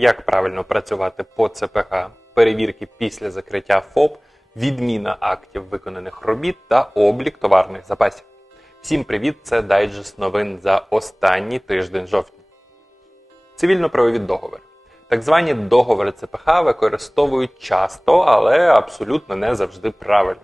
як правильно працювати по ЦПГ, перевірки після закриття ФОП, відміна актів виконаних робіт та облік товарних запасів. Всім привіт! Це дайджест новин за останній тиждень жовтня. Цивільно-правові договори. Так звані договори ЦПХ використовують часто, але абсолютно не завжди правильно.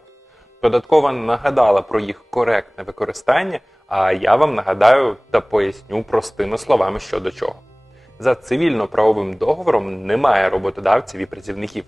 Податкова нагадала про їх коректне використання, а я вам нагадаю та поясню простими словами щодо чого. За цивільно-правовим договором немає роботодавців і працівників.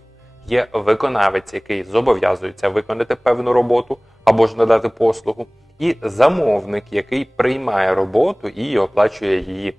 Є виконавець, який зобов'язується виконати певну роботу або ж надати послугу, і замовник, який приймає роботу і оплачує її.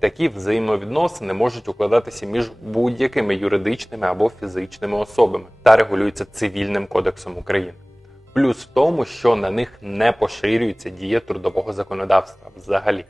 Такі взаємовідносини можуть укладатися між будь-якими юридичними або фізичними особами та регулюються цивільним кодексом України. Плюс в тому, що на них не поширюється дія трудового законодавства взагалі.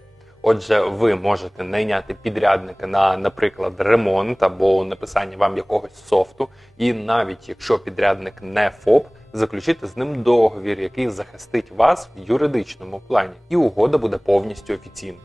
Отже, ви можете найняти підрядника на, наприклад, ремонт або написання вам якогось софту, і навіть якщо підрядник не ФОП, заключити з ним договір, який захистить вас в юридичному плані, і угода буде повністю офіційною.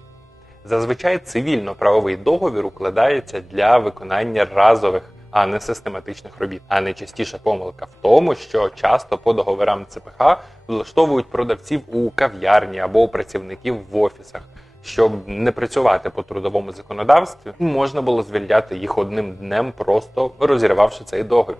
Зазвичай цивільно-правовий договір укладається для виконання разових, а не систематичних робіт. А найчастіша помилка в тому, що часто по договорам ЦПХ влаштовують продавців у кав'ярні або працівників в офісах. Щоб не працювати по трудовому законодавстві, можна було звільняти їх одним днем, просто розірвавши цей договір.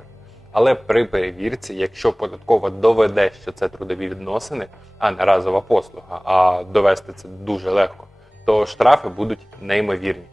Але при перевірці, якщо податкова доведе, що це трудові відносини, а не разова послуга, а довести це дуже легко, то штрафи будуть неймовірні.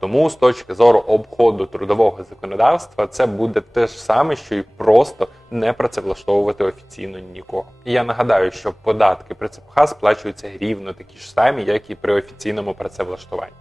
Тому з точки зору обходу трудового законодавства це буде те ж саме, що і просто не працевлаштовувати офіційно нікого. І я нагадаю, що податки при ЦПХ сплачуються рівно такі ж самі, як і при офіційному працевлаштуванні.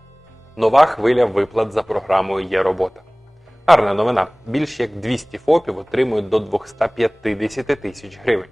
Нова хвиля виплат за програмою є робота. Гарна новина. Більш як 200 ФОПів отримують до 250 тисяч гривень.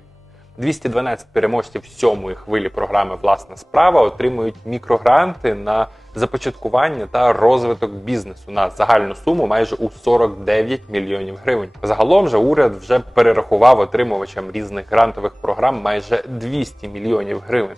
212 переможців сьомої хвилі програми Власна справа отримують мікрогранти на започаткування та розвиток бізнесу на загальну суму майже у 49 мільйонів гривень. Загалом же уряд вже перерахував отримувачам різних грантових програм майже 200 мільйонів гривень.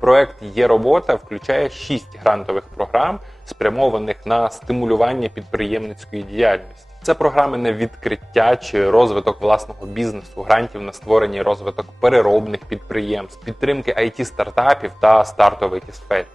Проект є робота включає 6 грантових програм, спрямованих на стимулювання підприємницької діяльності. Це програми на відкриття чи розвиток власного бізнесу, грантів на створення і розвиток переробних підприємств, підтримки it стартапів та стартових сфері.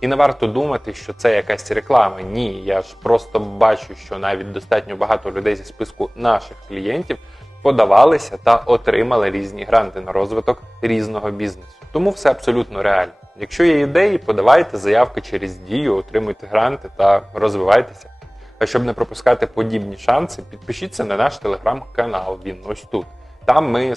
І не варто думати, що це якась реклама. Ні, я ж просто бачу, що навіть достатньо багато людей зі списку наших клієнтів подавалися та отримали різні гранти на розвиток різного бізнесу. Тому все абсолютно реально. Якщо є ідеї, подавайте заявки через дію, отримуйте гранти та розвивайтеся. А щоб не пропускати подібні шанси, підпишіться на наш телеграм-канал. Він ось тут. Там ми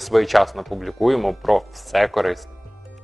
своєчасно публікуємо про все корисне.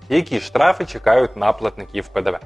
Які штрафи чекають на платників ПДВ?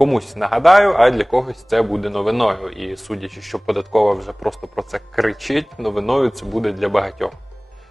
Комусь нагадаю, а для когось це буде новиною. І судячи, що податкова вже просто про це кричить, новиною це буде для багатьох.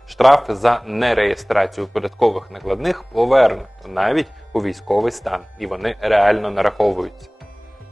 Штрафи за нереєстрацію податкових накладних повернуто навіть у військовий стан, і вони реально нараховуються.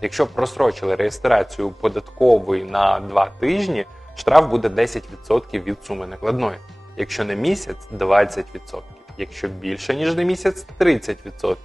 Якщо просрочили реєстрацію податкової на 2 тижні, штраф буде 10% від суми накладної. Якщо не місяць 20%. Якщо більше ніж на місяць 30%.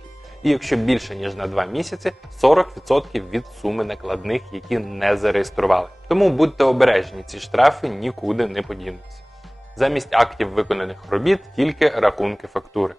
І якщо більше ніж на 2 місяці 40% від суми накладних, які не зареєстрували. Тому будьте обережні, ці штрафи нікуди не подінуться. Замість актів виконаних робіт тільки рахунки фактури.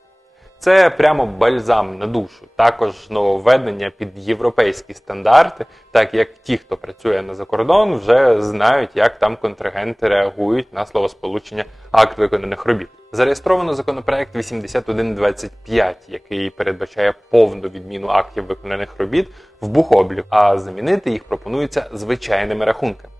Це прямо бальзам на душу. Також нововведення під європейські стандарти, так як ті, хто працює на закордон, вже знають, як там контрагенти реагують на словосполучення акт виконаних робіт. Зареєстровано законопроект 8125, який передбачає повну відміну актів виконаних робіт в бухоблік, а замінити їх пропонується звичайними рахунками.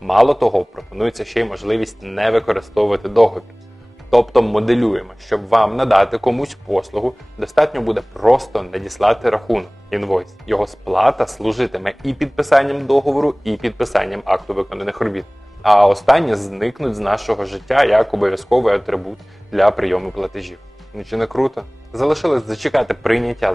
Мало того, пропонується ще й можливість не використовувати договір. Тобто моделюємо, щоб вам надати комусь послугу, достатньо буде просто надіслати рахунок інвойс. Його сплата служитиме і підписанням договору, і підписанням акту виконаних робіт. А останні зникнуть з нашого життя як обов'язковий атрибут для прийому платежів. Ну чи не круто? Залишилось зачекати прийняття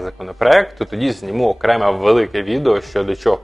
законопроекту, тоді зніму окреме велике відео щодо чого.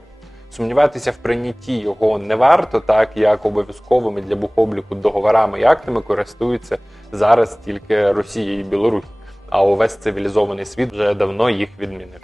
Сумніватися в прийнятті його не варто, так як обов'язковими для бухобліку договорами і актами користуються зараз тільки Росія і Білорусь, а увесь цивілізований світ вже давно їх відмінив.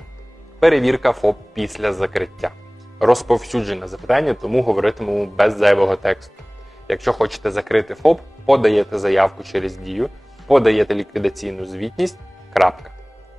Перевірка ФОП після закриття. розповсюджене запитання, тому говоритимемо без зайвого тексту. Якщо хочете закрити ФОП, подаєте заявку через дію, подаєте ліквідаційну звітність. Крапка.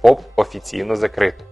ФОП офіційно закрито.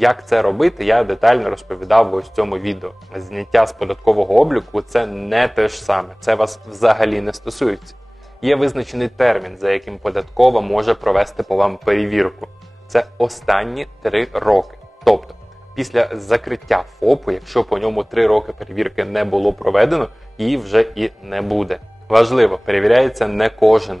Як це робити, я детально розповідав в ось цьому відео. Зняття з податкового обліку це не те ж саме, це вас взагалі не стосується. Є визначений термін, за яким податкова може провести по вам перевірку. Це останні три роки. Тобто, після закриття ФОПу, якщо по ньому три роки перевірки не було проведено, її вже і не буде. Важливо, перевіряється не кожен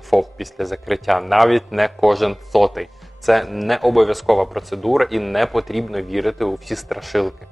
ФОП після закриття, навіть не кожен сотий. Це не обов'язкова процедура і не потрібно вірити у всі страшилки.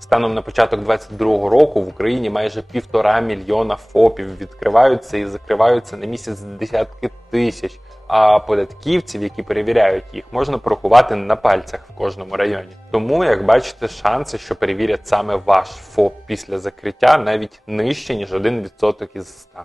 Станом на початок 2022 року в Україні майже півтора мільйона ФОПів відкриваються і закриваються на місяць десятки тисяч. А податківців, які перевіряють їх, можна порахувати на пальцях в кожному районі. Тому, як бачите, шанси, що перевірять саме ваш ФОП після закриття, навіть нижче ніж 1% із 100.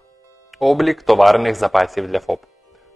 Облік товарних запасів для ФОП.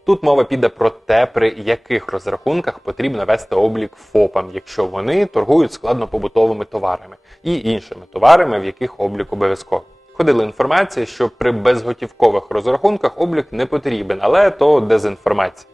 Тут мова піде про те, при яких розрахунках потрібно вести облік ФОПам, якщо вони торгують складнопобутовими товарами і іншими товарами, в яких облік обов'язково. Ходила інформація, що при безготівкових розрахунках облік не потрібен, але то дезінформація.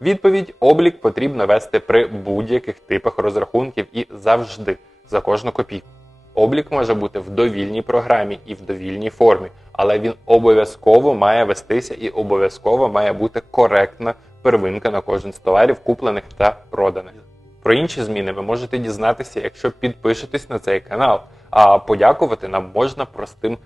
Відповідь облік потрібно вести при будь-яких типах розрахунків і завжди за кожну копійку. Облік може бути в довільній програмі і в довільній формі, але він обов'язково має вестися і обов'язково має бути коректна первинка на кожен з товарів, куплених та проданих. Про інші зміни ви можете дізнатися, якщо підпишетесь на цей канал, а подякувати нам можна простим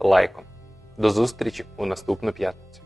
лайком. До зустрічі у наступну п'ятницю.